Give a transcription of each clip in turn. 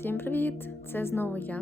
Всім привіт! Це знову я.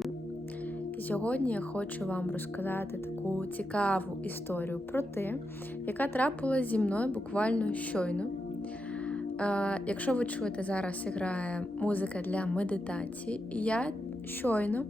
І сьогодні я хочу вам розказати таку цікаву історію про те, яка трапилася зі мною буквально щойно. Е, якщо ви чуєте, зараз грає музика для медитації, і я щойно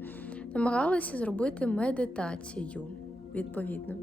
намагалася зробити медитацію, відповідно.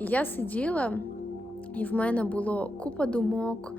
І я сиділа, і в мене було купа думок,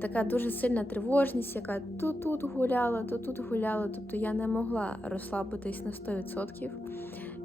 така дуже сильна тривожність, яка то тут гуляла, то тут гуляла. Тобто я не могла розслабитись на 100%.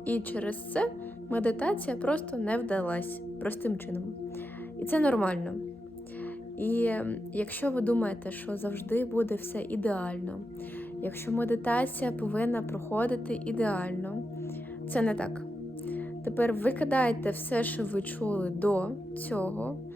І через це медитація просто не вдалась простим чином. І це нормально. І якщо ви думаєте, що завжди буде все ідеально, якщо медитація повинна проходити ідеально, це не так. Тепер викидайте все, що ви чули до цього.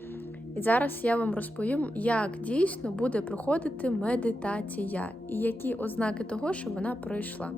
І зараз я вам розповім, як дійсно буде проходити медитація і які ознаки того, що вона пройшла.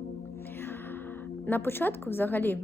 На початку, взагалі,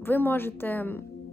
ви можете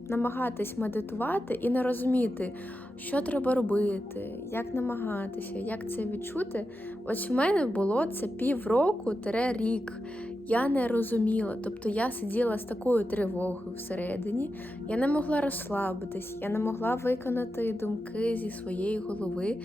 намагатись медитувати і не розуміти, що треба робити, як намагатися, як це відчути. Ось в мене було це півроку рік. Я не розуміла, тобто я сиділа з такою тривогою всередині, я не могла розслабитись, я не могла виконати думки зі своєї голови.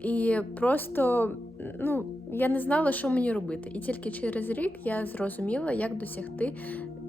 І просто ну, я не знала, що мені робити. І тільки через рік я зрозуміла, як досягти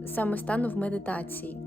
саме стану в медитації.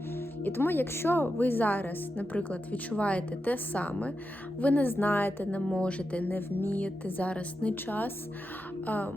І тому, якщо ви зараз, наприклад, відчуваєте те саме, ви не знаєте, не можете, не вмієте зараз не час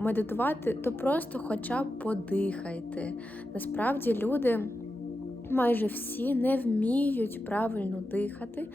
медитувати, то просто хоча б подихайте. Насправді люди. Майже всі не вміють правильно дихати.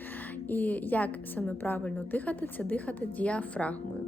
І як саме правильно дихати, це дихати діафрагмою.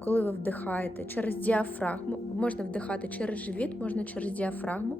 Коли ви вдихаєте через діафрагму, можна вдихати через живіт, можна через діафрагму,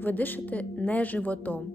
ви дишите не животом.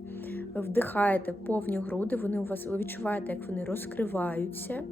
Вдихаєте повні груди, вони у вас ви відчуваєте, як вони розкриваються.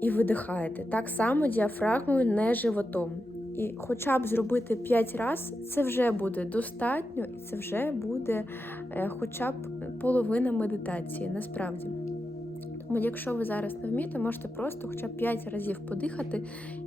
І видихаєте. Так само діафрагмою, не животом. І хоча б зробити 5 разів, це вже буде достатньо, і це вже буде е, хоча б половина медитації, насправді. Тому, якщо ви зараз не вмієте, можете просто хоча б 5 разів подихати,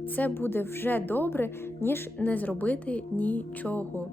це буде вже добре, ніж не зробити нічого.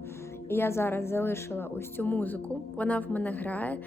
Я зараз залишила ось цю музику, вона в мене грає.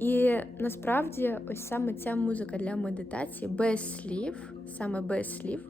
І насправді, ось саме ця музика для медитації без слів, саме без слів,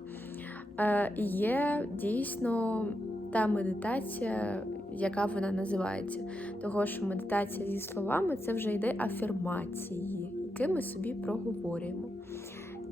е, є дійсно та медитація, яка вона називається. Того, що медитація зі словами це вже йде афірмації, які ми собі проговорюємо.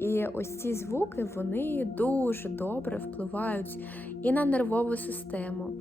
І ось ці звуки вони дуже добре впливають і на нервову систему,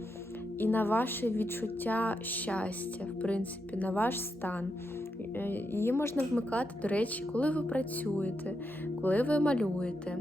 і на ваше відчуття щастя, в принципі, на ваш стан. Е, Її можна вмикати, до речі, коли ви працюєте, коли ви малюєте,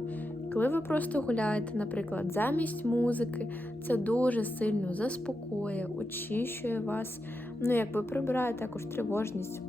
коли ви просто гуляєте, наприклад, замість музики, це дуже сильно заспокоює, очищує вас, ну, якби прибирає також тривожність,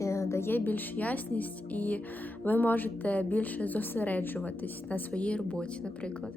е, дає більш ясність, і ви можете більше зосереджуватись на своїй роботі, наприклад.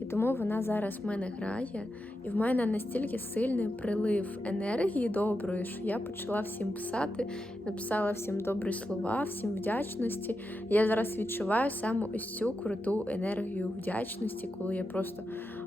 І тому вона зараз в мене грає, і в мене настільки сильний прилив енергії доброї, що я почала всім писати, написала всім добрі слова, всім вдячності. Я зараз відчуваю саме ось цю круту енергію вдячності, коли я просто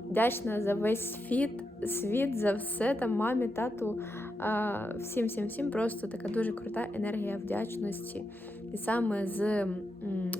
вдячна за весь світ, світ, за все там мамі, тату, всім, всім, всім. Просто така дуже крута енергія вдячності. І саме з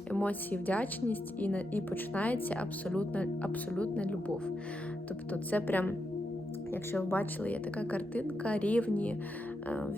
емоції вдячність і і починається абсолютна, абсолютна любов. Тобто, це прям, якщо ви бачили, є така картинка, рівні е,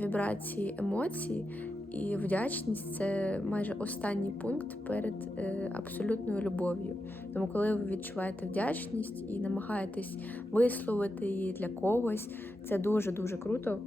вібрації емоцій, і вдячність це майже останній пункт перед е, абсолютною любов'ю. Тому, коли ви відчуваєте вдячність і намагаєтесь висловити її для когось, це дуже дуже круто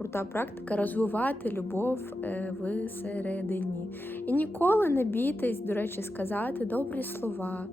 крута практика розвивати любов е, всередині. І ніколи не бійтесь, до речі, сказати добрі слова,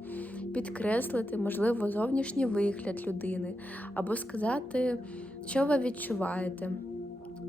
підкреслити, можливо, зовнішній вигляд людини, або сказати, що ви відчуваєте.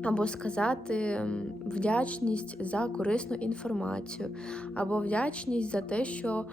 Або сказати вдячність за корисну інформацію, або вдячність за те, що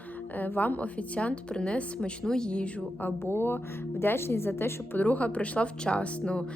вам офіціант принес смачну їжу, або вдячність за те, що подруга прийшла вчасно,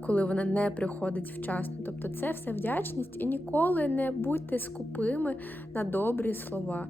коли вона не приходить вчасно. Тобто це все вдячність і ніколи не будьте скупими на добрі слова.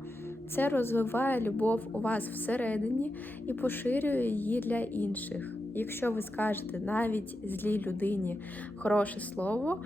Це розвиває любов у вас всередині і поширює її для інших. Якщо ви скажете навіть злій людині хороше слово,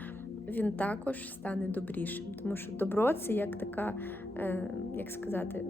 він також стане добрішим. Тому що добро це як така, е, як сказати,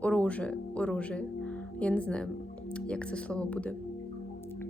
оружие, оружие. Я не знаю, як це слово буде.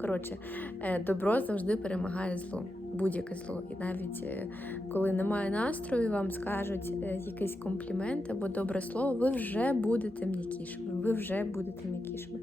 Коротше, е, добро завжди перемагає зло, будь-яке зло. І навіть е, коли немає настрою, вам скажуть е, якийсь комплімент або добре слово, ви вже будете м'якішими. Ви вже будете м'якішими.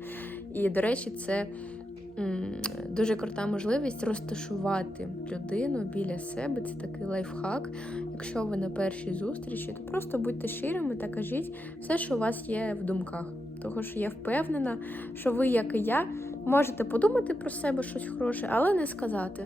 І, до речі, це дуже крута можливість розташувати людину біля себе. Це такий лайфхак. Якщо ви на першій зустрічі, то просто будьте щирими та кажіть все, що у вас є в думках. Тому що я впевнена, що ви, як і я, можете подумати про себе щось хороше, але не сказати.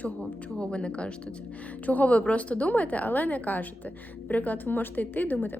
Чого? Чого ви не кажете це? Чого ви просто думаєте, але не кажете? Наприклад, ви можете йти і думати,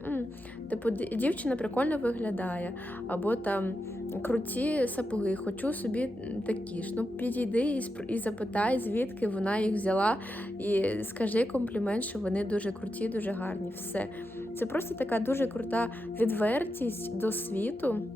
типу, дівчина прикольно виглядає, або там круті сапоги, хочу собі такі ж. Ну, підійди і, і запитай, звідки вона їх взяла, і скажи комплімент, що вони дуже круті, дуже гарні. Все. Це просто така дуже крута відвертість до світу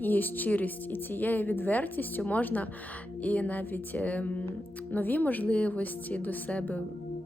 і щирість. І цією відвертістю можна і навіть ем, нові можливості до себе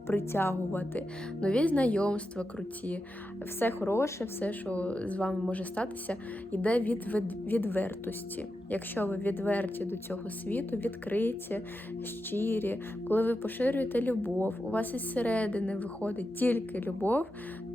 притягувати, нові знайомства круті, все хороше, все, що з вами може статися, йде від від- відвертості. Якщо ви відверті до цього світу, відкриті, щирі, коли ви поширюєте любов, у вас із середини виходить тільки любов,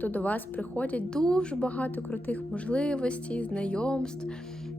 то до вас приходять дуже багато крутих можливостей, знайомств.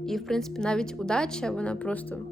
І, в принципі, навіть удача, вона просто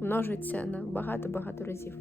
помножується на багато-багато разів.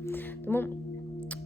Тому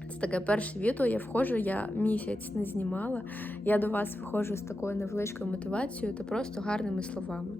це таке перше відео. Я входжу, я місяць не знімала. Я до вас виходжу з такою невеличкою мотивацією та просто гарними словами.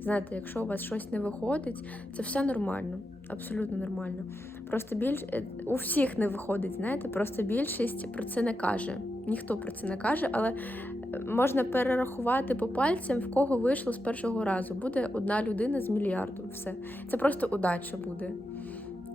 Знаєте, якщо у вас щось не виходить, це все нормально, абсолютно нормально. Просто більш е, у всіх не виходить, знаєте, просто більшість про це не каже. Ніхто про це не каже, але е, можна перерахувати по пальцям, в кого вийшло з першого разу. Буде одна людина з мільярду. Все. Це просто удача буде.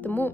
Тому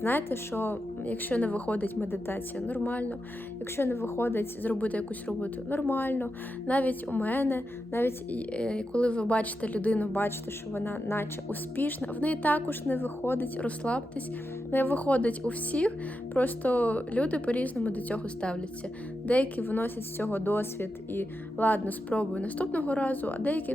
знаєте, що якщо не виходить медитація, нормально. Якщо не виходить зробити якусь роботу, нормально. Навіть у мене, навіть е, коли ви бачите людину, бачите, що вона наче успішна, в неї також не виходить, розслабтесь. Не виходить у всіх, просто люди по-різному до цього ставляться. Деякі виносять з цього досвід і ладно, спробую наступного разу, а деякі,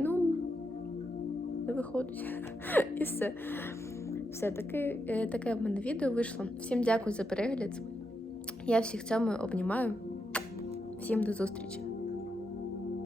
ну, не виходить. І все. Все, таке, е, таке в мене відео вийшло. Всім дякую за перегляд. Я всіх цьому обнімаю. Всім до зустрічі!